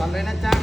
ก่อนเลยนะจ๊ะ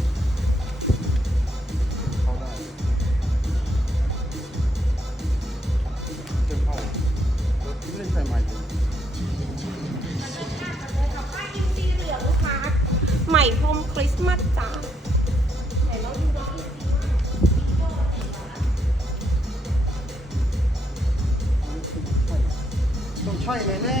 ต้องใช่แน่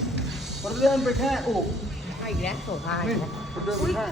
ๆมันเลื่อนไปแค่อกไอีกแล้วโสภานี่มันเลื่อนไปแค่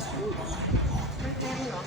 ไม่แพงเหรอ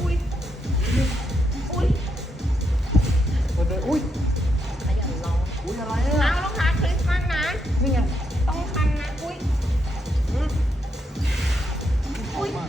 อุ้ยอุ้ย อุ้ยมันเดินอุ้ยขยันร้องอุ้ยอะไรเอาอะลูกค้าคริสต์มาสนะ นี่ไงต้องคันนะ อุ้ยอืมอุ้ยมาก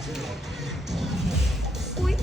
อุ้ย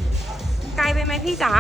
ไกลไปไหมพี่จ๋า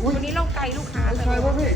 อุ้ยวันนี้เราไกลลูกค้าไม่เลยใช่ป่ะพี่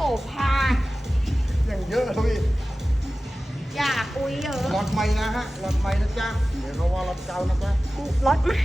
สภา อย่างเยอะเลยพี่อยากอุ้ยเยอะรถใหม่นะฮะรถใหม่นะจ๊ะ เดี๋ยวเขาว่ารถเก่านะจ๊ะรถใหม่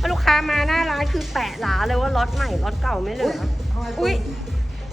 พอลูกค้ามาหน้าร้านคือแปะหลาเลยว่ารถใหม่รถเก่าไม่เหลือุ้ยอทำไมอุ้ย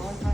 ทำไม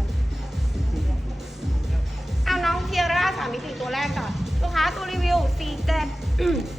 เอาน้องเทียร่าสามมิติตัวแรกก่อนลูกค้าตัวรีวิวสี่เจ็ด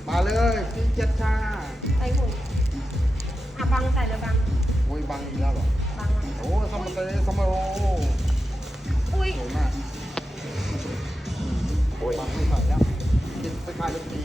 มาเลยพี่เจ็ดจ้าใส่หุ่นอะบังใส่เลยบังโอ้ยบังอีกแล้วเหรอบังโอ้สมัยสมัยโอ้อุ้ ยสวยมากบังไม่ใส่แล้วกินไปขายดนตรี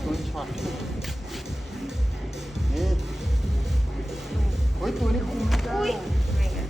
โดนช็อตนี่เฮ้ยตัวนี้คุ้มนะจ้าอุ้ยไงกัน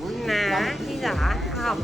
อุ้ยนะพี่จ๋าอ้าว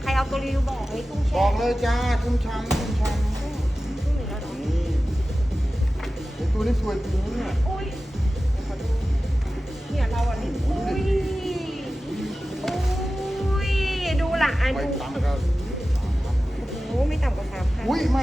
ใครเอาตัวรีวิวบอกให้ตุ้งบแช่อกเลยจ้าชุ่มช้ำชุ่มช้ำ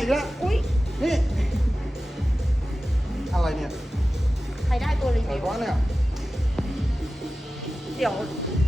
อุ้ยไม่ละอุ้ยนี่ อะไรเนี่ยใครได้ตัวรีไหนวิววะเนี่ย เดี๋ยว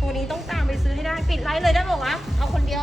ตัวนี้ต้องตามไปซื้อให้ได้ ปิดไลฟ์เลยได้บอกวะเอาคนเดียว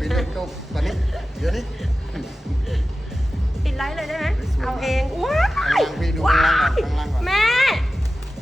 ปิดเลยจบตอนนี้ เดี๋ยวนี้ ปิดไลฟ์เลยได้ไหมไม่สวยเอาเองว้าข้างล่างพี่ดูข้างล่างก่อนข้างล่างก่อน แม่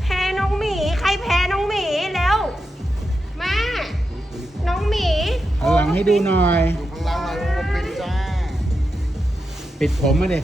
แพ้น้องหมี ใครแพ้น้องหมีแล้วแม่น้องหมีหันหลังให้ดูหน่อยอยู่ ปิดผมมาดิ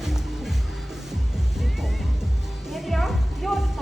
เดี๋ยวเดี๋ยวหยุดโถ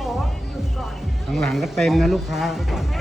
หยุดก่อนข้างหลังก็เต็มนะลูกค้า แม่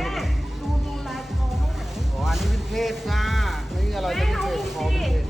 ดูดูลายคอข้างหลังอ๋ออันนี้วินเทจจ้าไม่มีอะไรจะวินเทจคอวินเทจ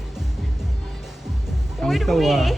อุ้ยทั้ดูงหตัวมี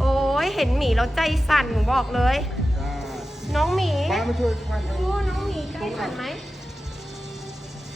โอ้ยเห็นหมีแล้วใจสั่นหนูบอกเลย จ้าน้องหมีป้ามาช่วยควันโอ้น้องหมีใจสั่นไหม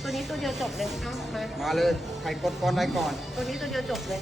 ตัวนี้ตัวเดียวจบเลยเอามามาเลยใครกดก่อนได้ก่อน ตัวนี้ตัวเดียวจบเลย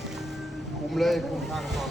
คุมเลยคุมทางคอ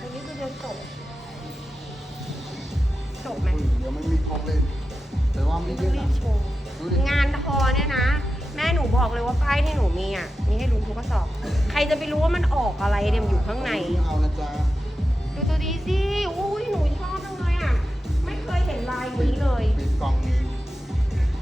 ตัวนี้ตัวเดียวจบจบไหมเดี๋ยวไม่มีของเล่น แต่ว่ามีเยรีอะนะบโชว์ดูดิงานทอเนี่ยนะ แม่หนูบอกเลยว่าป้ายที่หนูมีอะ มีให้ลุงทุกกระสอบ ใครจะไปรู้ว่ามันออกอะไรเนี่ยมันอยู่ข้างใน เอานะจ๊ะดูตัวนี้สิอุ้ยหนูชอบจังเลยอะ ไม่เคยเห็นลายนี้เลยปิดกล่องนี้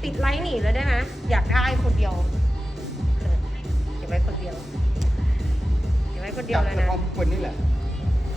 ติดไลน์หนีเลยได้ไหมอยากได้คนเดียวเออเก็บไว้คนเดียวเก็บไว้ คนเดียวจับเลยเฉนะพาะเปิดนี่แหละ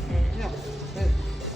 เออเนี่ยนี่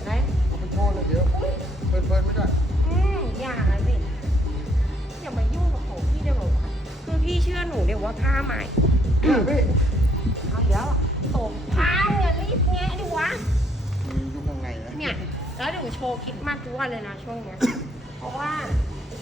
ได้เอาไปโชว์เลยเดี๋ยวเปิดเปิดไม่ได้อืมอยากอะสิอย่ามายุ่งกับของพี่เดี๋ยวบอกว่าคือพี่เชื่อหนูเดี๋ยวว่าผ้าใหม่พี่เอาเดี๋ยวโสมผ้าเนี่ยรีบแงะดิวะมีอยู่ข้างในนะเนี่ยแล้วเดี๋ยวโชว์คลิปมากทุกวันเลยนะช่วงเนี้ยเพราะว่า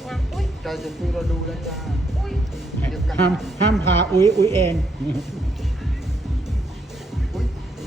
งานอุ้ยใจจะซื้อเราดูแล้วจ้าอุ้ยเดี๋ยวกันห้ามห้ามพาอุ้ยอุ้ยเองอุ้ย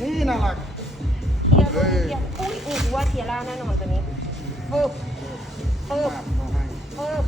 นี่น่ารักเทียร์เทียร์อุ้ยอุ้ยว่าเทียร่าแน่นอนตัวนี้ปึ๊บปึ๊บมากเขาให้ปึ๊บ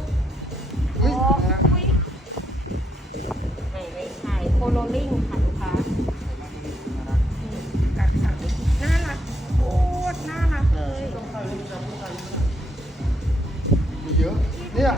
อุ้ยอ๋ออุ้ยไม่ไม่ใช่โคโรลิงค่ะลูกค้าน่ารักโคตรน่ารักเลยต้องใส่ลูกจับผู้ชายมีเยอะเนี่ย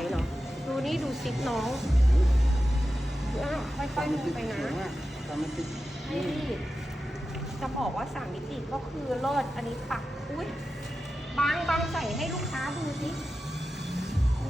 วเหรอ ดูนี่ดูซิปน้องอ้าวค่อยๆดูไปนะทำมันติดให้จะบอกว่าสามมิติก็คือเลิศอันนี้ปัก อุ้ยบางบางใส่ให้ลูกค้าดูสิ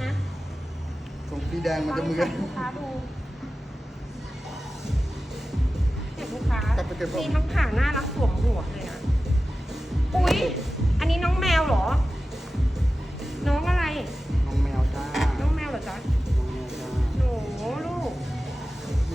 นะตรงสีแดงมันบางจะเหมือใส่นลูกค้าดูเด็กลูกค้ากลับไปเก็บก่อนมีทั้งขาหน้าและสวมหัวเลยนะ อุ้ยอันนี้น้องแมวเหรอ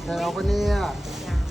มีใครเอาไปเนี่ยยาว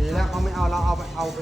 ดีแล้วเขาไม่เอาเราเอาไปเอาไป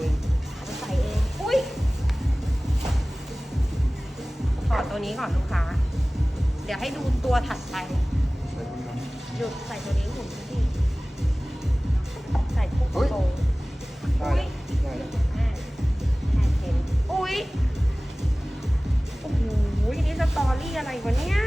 เอาไปใส่เอง อุ้ยขอตัวนี้ก่อนลูกค้า เดี๋ยวให้ดูตัวถัดไป ใส่ไปก่อนหยุดใส่ตัวนี้หุ่นที่ ใส่คู่กระโปรงได้อุ้ยได้แล้วอ่าแค่เห็นอุ้ยโอ้โหนี่สตอรี่อะไรวะเนี่ย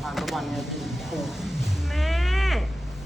ทานตะวันไงพี่ปลูกแม่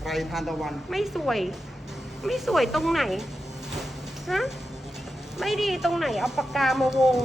ไรทานตะวัน ไม่สวย ไม่สวยตรงไหน ฮะ ไม่ดีตรงไหนเอาปากกามาวง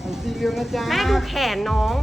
ไอ้สีเหลืองนะจ๊ะแม่ดูแขนน้อง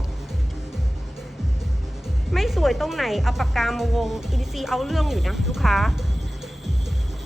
ไม่สวยตรงไหนเอาปากกามาวง อินซีเอาเรื่องอยู่นะลูกค้า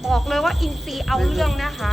บอกเลยว่าอินซีเอาเรื่องนะคะ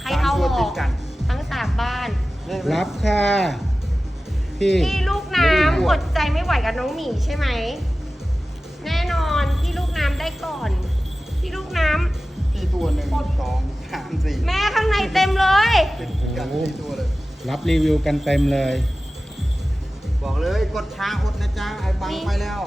ใครเอาสมตัวอติอดกกันทั้งสามบ้านนี่รับค่ะ พี่พี่ลูกน้ำอดใจไม่ไหวกับน้องหมีใช่ไหมแน่น อนพี่ลูกน้ำได้ก่อน พี่ลูกน้ำที่ตัวหนึ่งสองสามสี่แม่ข้างในเต็มเลยติดกันที่ตัวเลย รับรีวิวกันเต็มเลย บอกเลยกดช้าอดนะจ๊ะไอ้บังไปแล้ว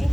นี่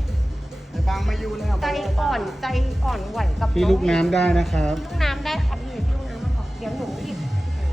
ไอ้บังไม่อยู่แล้วใจอ่อนใจอ่อนไหวกับพี่องลูกน้ำได้นะครับ ลูกน้ำได้ค่ะพี่พี่ลูกน้ำมาก่อนเดี๋ยวหนูหยิบ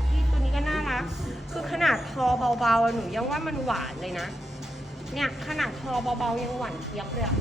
พี่ตัวนี้ก็น่ารักคือขนาดคอเบาๆอะหนูยังว่ามันหวานเลยนะ เนี่ยขนาดคอเบาๆยังหวานเทียบเลยอะ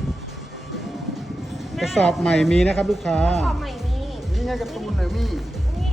กระสอบใหม่มีนะครับลูกค้ากระสอบใหม่มีนี่ไงการ์ตูนเลยมี่ นี่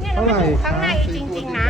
เนี่ยแล้วมันเท่าไหร่อยู่ข้างในครับจริงๆนะ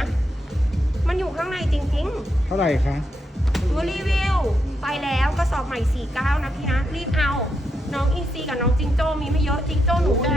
มันอยู่ข้างในจริงเท่าไหร่คะๆตัวรีวิวไปแล้วกระสอบใหม่49นะพี่นะรีบเอา น้องอินซีกับน้องจิงโจ้มีไม่เยอะจิงโจ้หนูจะ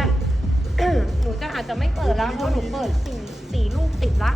หนูจะอาจจะไม่เปิดแล้วเพราะหนูเปิดสี่สี่ลูกติดละ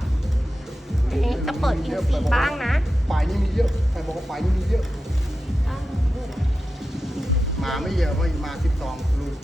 อันนี้จะเปิดอินซีบ้างนะปลายนี่มีเยอะใครบอกว่าปลายนี่มีเยอะ หมาไม่เยอะเพราะหมาสิบสองลูก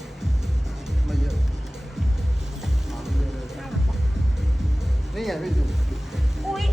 ไม่เยอะหมาไม่เยอะเลยนี่ไงพี่ดูอุ้ย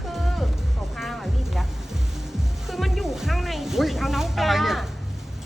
คือโสภาอะรีบแล้วคือมันอยู่ข้างในจริงๆเอาน้องปลา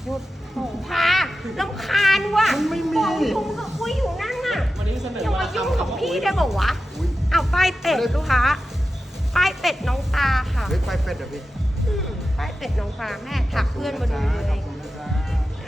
หยุด โสภาลำคาญว่ะมันไม่มี บอกลุงกับอุ้ยอยู่นั่นน่ะ วันนี้เสนออย่าว่ามายุ่งกับพี่ได้บอกวะอุ้ยเอาป้ายเป็ดลูกค้าป้ายเป็ดน้องตาค่ะเฮ้ยไปเป็ดเหรอพี่อืมป้ายเป็ดน้องปลาแม่ถักเพื่อนมาดูเลขอยบคุณนะจ๊ะ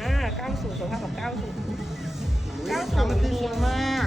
อ่าเก้าศูนย์โสภากับเก้าศูนย์อุ้ยทำมันที่สวยมาก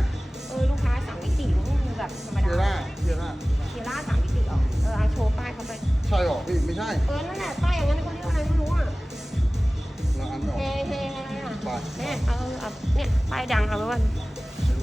เออลูกค้าสามมิติลูกคือแบบธรรมเทียร่าดาเทียร่าเทียร่าสามมิติออกเออเอาโชว์ป้ายเขาไปใช่หรอพี่ไม่ใช่เออนั่นแหละป้ายอย่างนั้นเขาเรียกอะไรไม่รู้อะเราอ่านไม่ออกเฮ้เฮ้อะไรอะป้ายแม่เอาเอาเนี่ยป้ายดังเอาไว้ว่า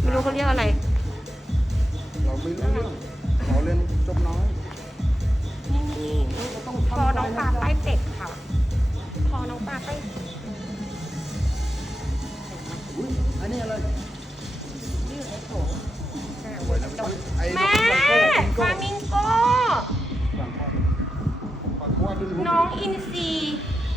ไม่รู้เขาเรียกอะไร เราไม่รู้เรื่องเราเรียนจบน้อย นี่นี่นี่คอน้องปลาป้ายเป็ดค่ะ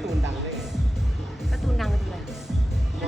การ์ตูนดังได้ไงการ์ตูนดังคือะไร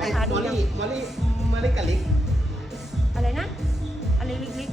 ไอ้มอลลี่มอลลี่มอลลี่กับลิกอะไรนะ อะไรลิกลิก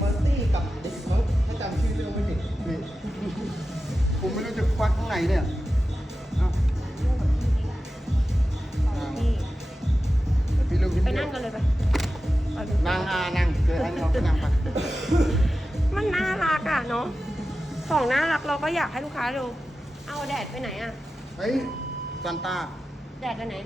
มอลลี่กับลิกมั้งถ้าจำชื่อเรื่องไม่ผิดนี่ผมไม่รู้จะควักข้างในเนี่ยพี่ลุกไปนั่งกันเลยไปเอานางอานั่งเจอให้น้องก็นั่งไปมันน่ารักอะเนาะของน่ารักเราก็อยากให้ลูกค้าดู เอาแดดไปไหนอะ เฮ้ยซันต้าแดดไปไหน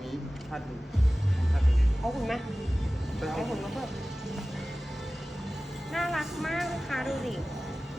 มีพัดดูพัดดูเอาหุ่นไหมไปเอาเอาหุ่นมาเพิ่มน่ารักมากลูกค้าดูดิ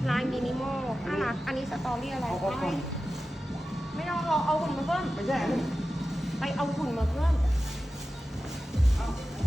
ลายมินิมอลน่ารัก อันนี้สตอรี่อะไร เอาเอาเอาไม่ไม่ต้องเอาเอาหุ่นมาเพิ่ม ไม่ใช่อันนี้ไปเอาหุ่นมาเพิ่ม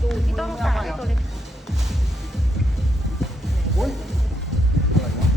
ดูที่ต้องการให้ตัวเล็กอุ้ยอะไรวะ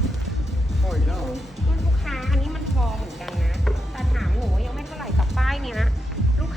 โอ้ยแล้วมันลูก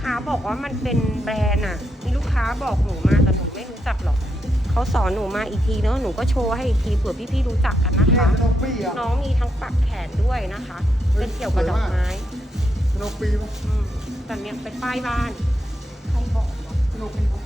ค้าบอกว่ามันเป็นแบรนด์อะมีลูกค้าบอกหนูมาแต่หนูไม่รู้จักหรอก เขาสอนหนูมาอีกทีเนาะหนูก็โชว์ให้อีกทีเผื่อพี่ๆรู้จักกันนะเนี่ยคะ สโนปี้อะน้องมีทั้งปักแขนด้วยนะคะ เป็นเกี่ยวกับดอกไม้สโนปี้ปะอืมแต่เนี้ยเป็นป้ายบ้าน ใครบอกวะสโนปี้ปะ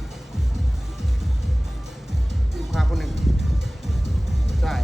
ลูกค้าคนหนึ่งใช่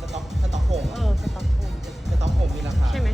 สต็อกสต็อกโฮมเออสต็อกโฮล์มสต็อกโฮมมีราคาใช่ไหม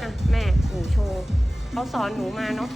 อะแม่หนูโชว์เขาสอนหนูมาเนาะ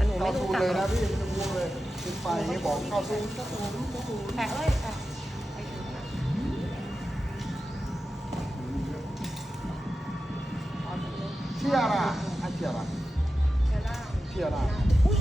แต่หนูเข้าไม่ซูรู้จักเลยนะพี่ไม่ต้องง่วงเลยขึ้นไปอย่างนี้บอกเข้าซูนแต่เอ้ยอะไปะเอาไปเลยเชียร่าอะเชียร่าเชียร์ได้เชียร่าอุ้ย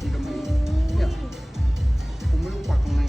นี่ก็มีเนี่ยผมไม่รู้ปักตรงไหน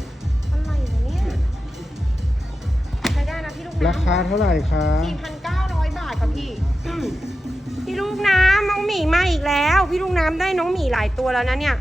อะไรวะเนี่ยใช้ได้นะพี่ลูกน้ำราคาเท่าไหร่คะ4,900บาทค่ะพี่ พี่ลูกน้ำ องหมีมาอีกแล้ว พี่ลูกน้ำได้น้องหมีหลายตัวแล้วนะเนี่ย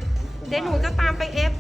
เดี๋ยวหนูจะตามไปเอฟ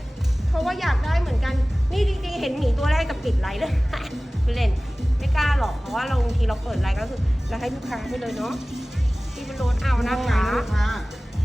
เพราะว่าอยากได้เหมือนกัน นี่จริงๆเห็นหมีตัวแรกกับปิดไลน์เลยคือเล่นไม่กล้าหรอกเพราะว่าเราบางทีเราเปิดไลน์ก็คือเราให้ลูกค้าไปเลยเนาะพี่เป็นโรนเอานะคะลูกค้า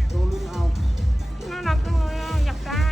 โดนลุ้นเอาน่ารักจังเลยอะอยากได้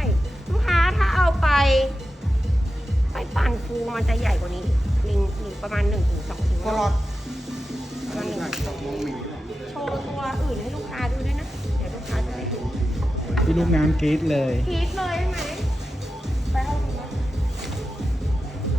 ลูกค้าถ้าเอาไป ไปปั่นฟูมันจะใหญ่กว่านี้ลิงลิงประมาณ1นถึงสองถึงตลอดประมาณหนึ่งใช่ถึงสต้อองงมองหมีโช ว์ตัวอื่นให้ลูกค้าดูด้วยนะ เดี๋ยวลูกค้าจะได้เห็นพี่ลูกน้ำกรี๊ดเลยพีทเลยใช่ไหมไปเอาดูนะ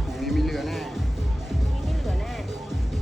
ของนี้มีเรือแน่ นี่ไม่เหลือแน่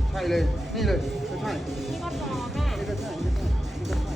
ใช่เลย นี่เลยไม่ใช่นี่ก็ทอแม่ นี่ก็ใช่นี่ก็ใช่นี่ก็ใช่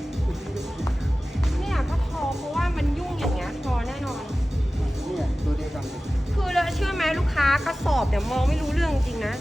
เนี่ยก็ทอเพราะว่ามันยุ่งอย่างเงี้ยทอแน่นอนเนี่ยตัวเดียวกันเลยคือเราเชื่อไหมลูกค้ากระสอบเดี๋ยวมองไม่รู้เรื่องจริงๆนะ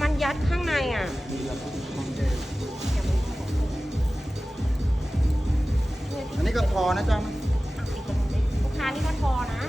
มันยัดข้างในอะนี่แหละครับของเจอย่าไปขอช่วยพี่ อันนี้ก็ทอนะจ๊ะลูกค้านี่ก็ทอนะ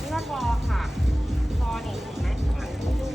นี่ก็ทอค่ะทอนี่เห็นไหมข้างหลังไม่ยุ่ง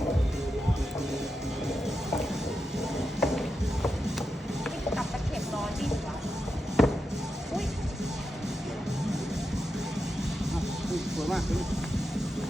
นี่กลับตะเข็บร้อนดิหรือวะอุ้ยอ้าวนี่สวยมากนี่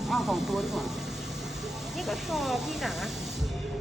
อ้าวสองตัวดีกว่านี่ก็ทอพี่จ๋า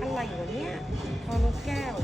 อะไรวะเนี่ยทอนกแก้ว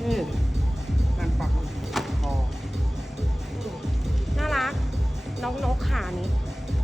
นี่การปัก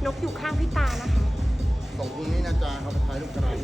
นกอยู่ข้างพี่ตานะคะสองตรงนี้นะจ๊ะเขาไปถ่ายรูปกระดาษ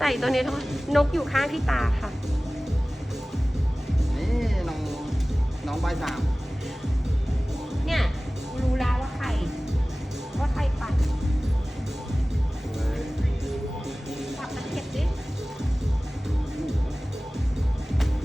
ใส่ตัวนี้ทอดนกอยู่ข้างพี่ตาค่ะ นี่น้องน้องใบสามเนี่ยรู้แล้วว่าใคร ว่าใครปั่นสวยปักตะเข็บดิ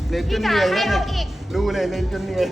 เล่นจนเหนื่อยพี่แล้วจ๋าให้เอาอีกรู้เลยเล่นจนเหนื่อย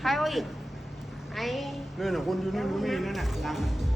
ใครเอาอีกไอ้ นู่นน่ะคุณอยู่นู่นนู่นนี่นั่นน่ะนั่งวา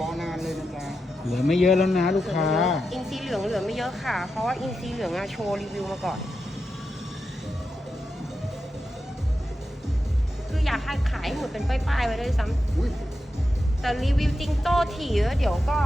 รอนานเลยนะจ๊ะเหลือไม่เยอะแล้วนะลูกค้า อินซีเหลืองเหลือไม่เยอะค่ะ เพราะว่าอินซีเหลืองอะโชว์รีวิวมาก่อน คืออยากให้ขายให้หมดเป็นป้ายๆไว้ด้วยซ้ำอุ้ยแต่รีวิวจริงโต้ถี่แล้วเดี๋ยวก็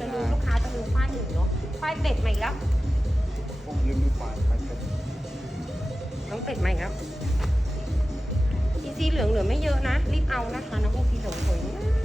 จะลืมลูกค้าจะลืมป้ายหนึ่งเนาะป้ายเป็ดใหม่แล้วผมลืมดูไปไปเป็นน้องเป็ดใหม่แล้วอีซีเหลืองเหลือไม่เยอะนะรีบเอานะคะน้องอีซีเหลืองสวยมาก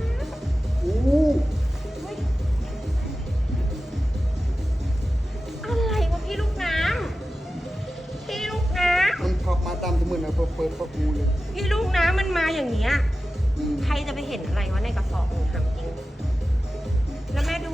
อู้เฮ้ยอะไรวะพี่ลูกน้ำพี่ลูกน้มันขับมาตามสมุนนะเปิดเปิดประตูเลยำพี่ลูกน้ำมันมาอย่างเนี้ย อืมใครจะไปเห็นอะไรวะในกระสอบหนูถามจริง แล้วแม่ดู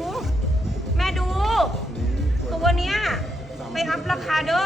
แม่ดู ตัวเนี้ย ไปอัพราคาเด้อ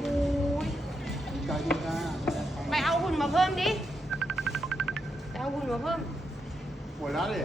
โอ้ยใจดีนะไปเอาหุ่นมาเพิ่มดิ ไปเอาหุ่นมาเพิ่ม หมดแล้วเลย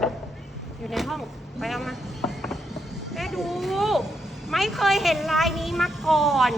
อยู่ในห้อง ไปเอามาแม่ดู ไม่เคยเห็นลายนี้มาก่อน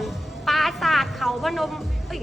ปราสาทเขาพนมเอ้ย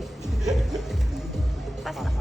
ปราสาท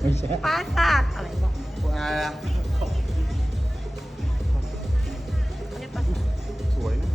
ไม่ใช่ปราสาทอะไรบอกอะไรนะเขาเรียกปราสาทสวยนะ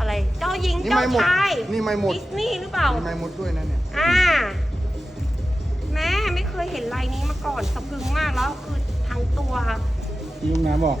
อะไร เจ้าหญิง นี่เจ้าไม่หมดชายนี่ไม่หมด ดิสนีย์หรือเปล่า มีไม้มดด้วยนะเนี่ย อ่า แม่ไม่เคยเห็นลายนี้มาก่อนสะพรึงมากแล้วคือทั้ง ตัวที่ลุงน้ำบอก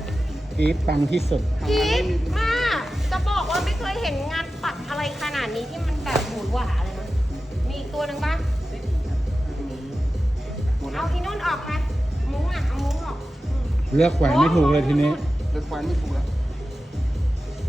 กรีดปังที่สุดกรี๊ดมาก จะบอกว่าไม่เคยเห็นงานปัดอะไรขนาดนี้ที่มันแบบหมุนหวาเลยนะ มีอีกตัวหนึ่งปะหมดแล้เอาวที่นู่นออกนะมุ้งอะ เอามุ้งออกอืมเลือกแขวนไม่ถูกเลยทีนี้ เลือกไฟไม่ถูกแล้ว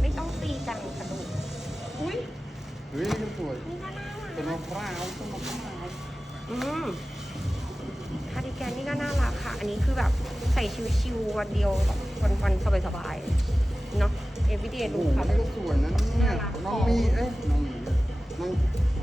ไม่ต้องตีกันกระดูกอุ้ยเฮ้ยนี่ก็สวยนี่ก็น่ารัก เป็นมะพร้าวต้นมะพร้าวอืมคาร์ดิแกนนี่ก็น่ารักค่ะ อันนี้คือแบบ ใส่ชิวๆวันเดียวแบบวันๆสบายๆเนาะ everyday โอ้ดูโหค่ะนี่ก็สวยนะเนี่ยน้องมีเอ๊ะน้องมีน้อง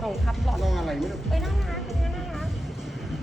ของทับหลอดน้องอะไรไม่รู้เอ้ยน่ารักอันนี้น่ารัก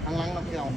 ทางหลังเราเกี่ยว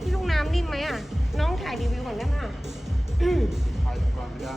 พี่ลูกน้ำนิ่มไหมอะ น้องถ่ายรีวิวก่อนได้ไหมอะถ่ายก่อนไม่ได้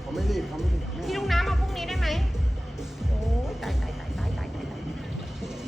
เขาไม่รีบเขาไม่รีบไม่พี่ลูกน้ำมาพรุ่งนี้ได้ไหมโอ้ยตายตายตายตายตายตายตาย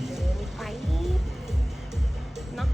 เออมีไฟเนาะ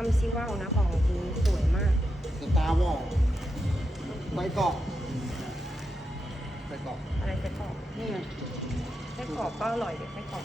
ทำซิว่าวนะของจริงสวยมาก สตาร์วอลใบกอกใบกอกอะไรไส้กรอกนี่ไงไส้กรอกก็อร่อยเด็ดไส้กรอก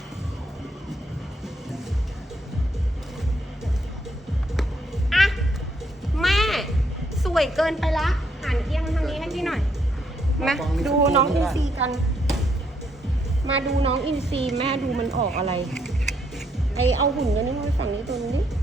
อะแม่ สวยเกินไปละหันเอียงทางนี้ให้พี่หน่อย มาดูน้องอินซีกัน มาดูน้องอินซีแม่ดูมันออกอะไรไอเอาหุ่นกันนี่มาฝั่งนี้ตัวนี้ดิทำ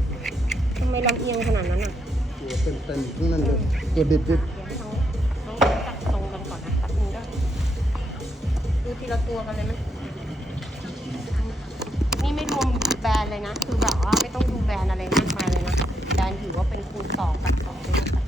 ไมลำเอียงขนาดนั้นอะตัวเต็มเต็มๆทั้งนั้นเลยตัวดิบดิบเดี๋ยวให้เขาเขาจัดทรงกันก่อนนะแป๊บนึงด้วยดูทีละตัวกันเลยไหมนี่ไม่รวมแบรนด์เลยนะ คือแบบว่าไม่ต้องดูแบรนด์อะไรมากมายเลยนะ แบรนด์ถือว่าเป็นคูณสองกับสองเลยนะคะ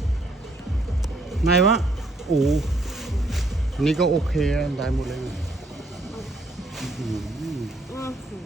ไงวะโอ้อันนี้ก็โอเคได้หมดเลยอื้อหืออือหือ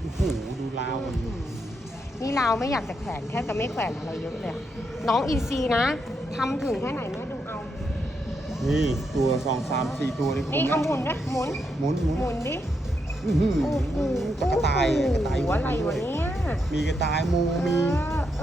โอ้โหดูลาวมัน นี่เราไม่อยากจะแขวนแค่จะไม่แขวนอะไรเยอะเลยอะน้องอินซีนะทำถึงแค่ไหนแม่ดูเอา นี่ตัวสองสามสี่ตัวนี่นี่เอาหมุนนะหมุน หมุนหมุนหมุนดิอื้อหือโอ้โหกระต่ายกระต่ายหัวอะไรวะเนี่ยมีกระต่ายมูเอมีอเอ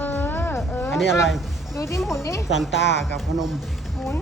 อเอออัอันนี้อะไร ดูที่หมุนดิซันต้ากับพนม หมุน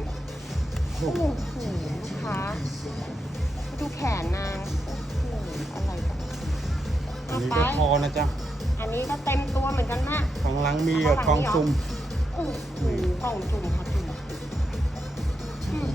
โอ้โหขาดูแขนนางโอ้โหอะไรกันอัเอานนี้ไปก็พอนะจ๊ะ อันนี้ก็เต็มตัวเหมือนกันนะข้างหลังมีกับกองซุ่มโอ้โหกล่องจุ่มค่ะจุ่มอืม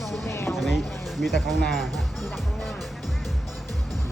น้องแมวอันนี้มีแต่ข้างหน้าฮะมีแต่ข้างหน้า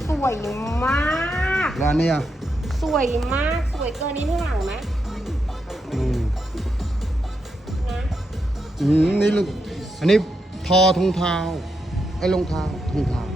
สวยมาก แล้วอันเนี้อะสวยมาก สวยเกินนี้ข้างหลังไหมอืมนะอืมนี่ลูกอันนี้ทอทุงเท้าไอ้รองเท้าทุงเท้าอย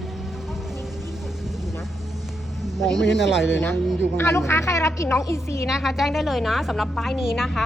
ู่นะ มองไม่เห็นอะไรเลยนะอยู่ข้างใน อะลูกค้าใครรับกลิ่นน้องอินซีนะคะ แจ้งได้เลยนะสำหรับป้ายนี้นะคะ